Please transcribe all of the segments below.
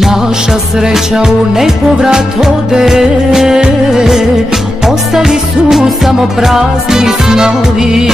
Naša sreća u nepovrat ode Ostali su samo prazni snovi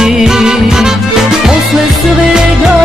Posle svega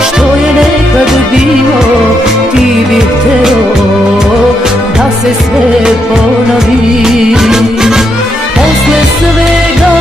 Što je nekad bilo Ti bi hteo Da se sve ponovi. Posle svega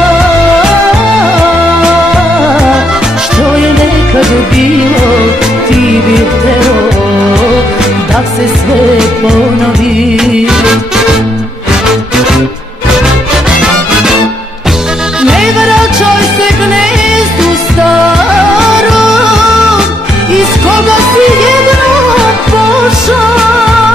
Što je nekad bilo Ti bi hteo Da se sve ponovi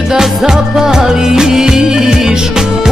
da zapališ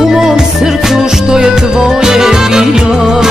U mom srcu što je tvoje bilo.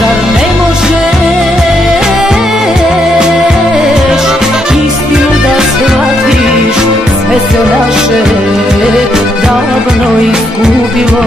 Zar ne možeš istinu da shvatiš? Sve se naše davno izgubilo.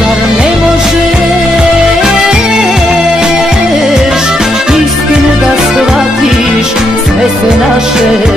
Zar ne možeš istinu da shvatiš? Sve se naše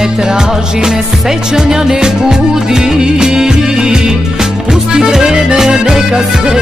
Ne traži me sećanja, ne budi. Pusti vreme, neka sve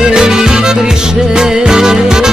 izbriše. Jer